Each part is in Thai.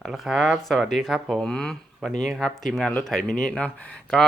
เอาละครับ สวัสดีครับผมวันนี้ครับทีมงานรถไถมินิเนาะก็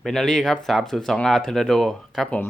เบนนารี่ครับ 302R t o r n a d o ครับผม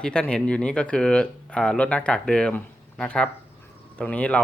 ที่ท่านเห็นอยู่นี้ก็คืออรถหน้ากากเดิมนะครับ ตรงนี้เรา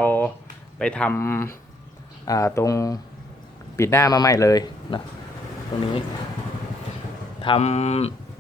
ไปทำตรงปิดหน้ามาใหม่เลยนะตรงนี้ท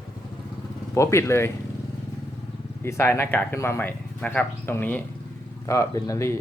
ำโป๊ปิดเลย ดีไซน์หน้ากากขึ้นมาใหม่นะครับ ตรงนี้ก็เบนนารี่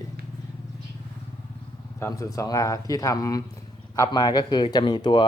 302R ที่ทำอัพมาก็คือจะมีตัว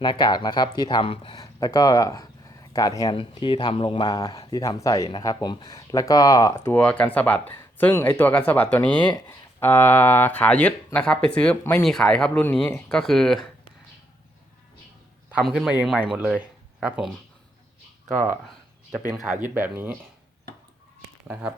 หน้ากากนะครับที่ทำแล้วก็การ์ดแฮนที่ทำลงมาที่ทำใส่นะครับผมแล้วก็ตัวกันสะบัด ซึ่งไอตัวกันสะบัดตัวนี้ขายึดนะครับ ไปซื้อไม่มีขายครับรุ่นนี้ก็คือทำขึ้นมาเองใหม่หมดเลยครับผม ก็จะเป็นขายึดแบบนี้นะครับ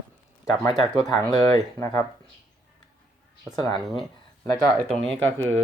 จับมาจากตัวถังเลยนะครับ ลักษณะนี้ แล้วก็ไอ้ตรงนี้ก็คือ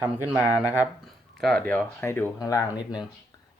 ทำขึ้นมานะครับ ก็เดี๋ยวให้ดูข้างล่างนิดนึง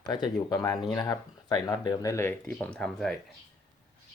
ก็จะอยู่ประมาณนี้นะครับ ใส่น็อตเดิมได้เลยที่ผมทำใส่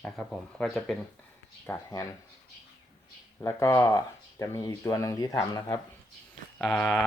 นะครับผมก็จะเป็นกาดแฮนด์แล้วก็จะมีอีกตัวหนึ่งที่ทำนะครับอ่า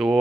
ตัว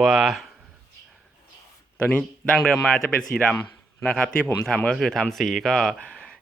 ตัวนี้ดั้งเดิมมาจะเป็นสีดำนะครับ ที่ผมทำก็คือทำสีก็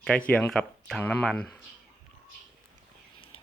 ใกล้เคียงกับถังน้ำมัน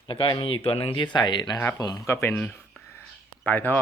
แล้วก็มีอีกตัวหนึ่งที่ใส่นะครับ ผมก็เป็นปลายท่อ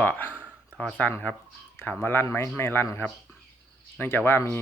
ท่อสั้นครับ ถามว่าลั่นไหมไม่ลั่นครับ เนื่องจากว่ามี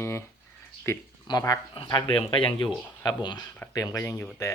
ติดมอพักพักเดิมก็ยังอยู่ครับผมพักเดิมก็ยังอยู่ แต่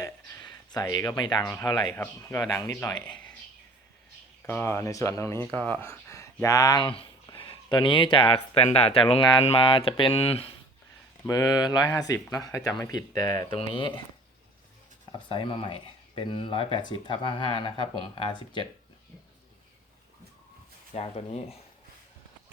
ใส่ก็ไม่ดังเท่าไหร่ครับ ก็ดังนิดหน่อย ก็ในส่วนตรงนี้ก็ยางตัวนี้จากสแตนดาร์ดจากโรงงานมาจะเป็นเบอร์ร้อยห้าสิบเนาะถ้าจำไม่ผิดแต่ตรงนี้อัพไซส์มาใหม่ เป็นร้อยแปดสิบทับห้าห้านะครับผม R สิบเจ็ดยางตัวนี้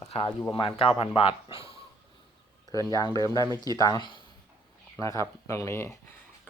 ราคาอยู่ประมาณเก้าพันบาท เทิร์นยางเดิมได้ไม่กี่ตังค์นะครับ ตรงนี้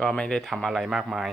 ก็ไม่ได้ทำอะไรมากมาย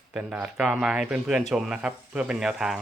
สแตนดาร์ดก็มาให้เพื่อนๆชมนะครับ เพื่อเป็นแนวทาง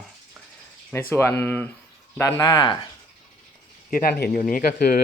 ในส่วนด้านหน้าที่ท่านเห็นอยู่นี้ก็คือ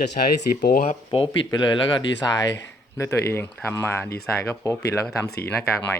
จะใช้สีโป๊ครับ โป๊ปิดไปเลยแล้วก็ดีไซน์ ด้วยตัวเองทำมาดีไซน์ก็โป๊ปิดแล้วก็ทำสีหน้ากากใหม่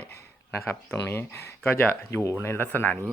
นะครับ ตรงนี้ก็จะอยู่ในลักษณะนี้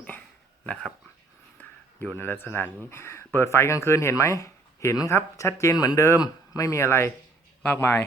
นะครับ อยู่ในลักษณะนี้ เปิดไฟกลางคืนเห็นไหมเห็นครับชัดเจนเหมือนเดิมไม่มีอะไรมากมาย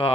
ก็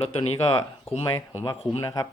รถตัวนี้ก็คุ้มไหมผมว่าคุ้มนะครับ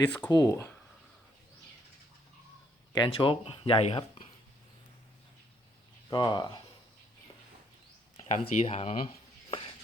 ดิสคู่ แกนโชคใหญ่ครับ ก็ทำสีถัง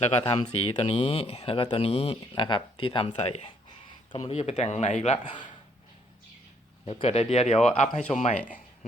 แล้วก็ทำสีตัวนี้แล้วก็ตัวนี้นะครับที่ทำใส่ ก็ไม่รู้จะไปแต่งไหนอีกละเดี๋ยวเกิดไอเดียเดี๋ยวอัพให้ชมใหม่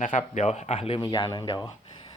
นะครับ เดี๋ยวอะลืมอีกอย่างหนึ่งเดี๋ยว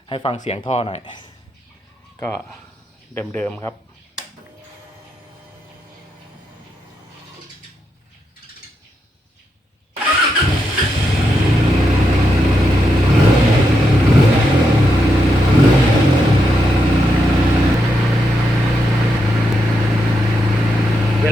ให้ฟังเสียงท่อหน่อย ก็เดิมๆครับ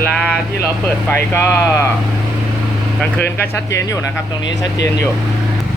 ลาที่เราเปิดไฟก็กลางคืนก็ชัดเจนอยู่นะครับ ตรงนี้ชัดเจนอยู่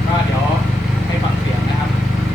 ก็เดี๋ยวให้ฟังเสียงนะครับ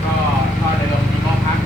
ก็ท่อเดิมมีห้องพัก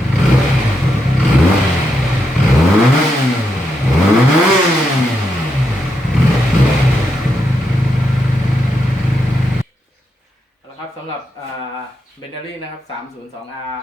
เอาละครับสำหรับเบนเนอรี่นะครับ 302R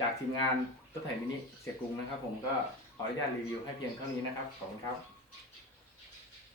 จากทีมงานรถไถมินิเสียกรุงนะครับ ผมก็ขออนุญาตรีวิวให้เพียงเท่านี้นะครับ ขอบคุณครับ